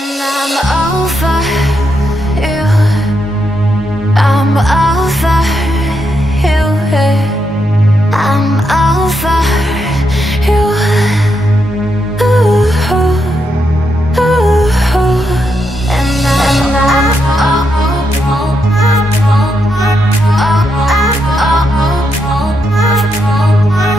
And I'm over.